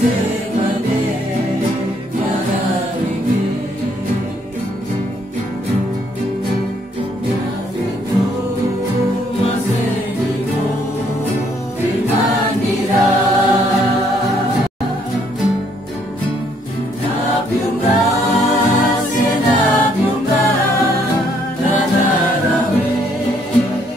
day.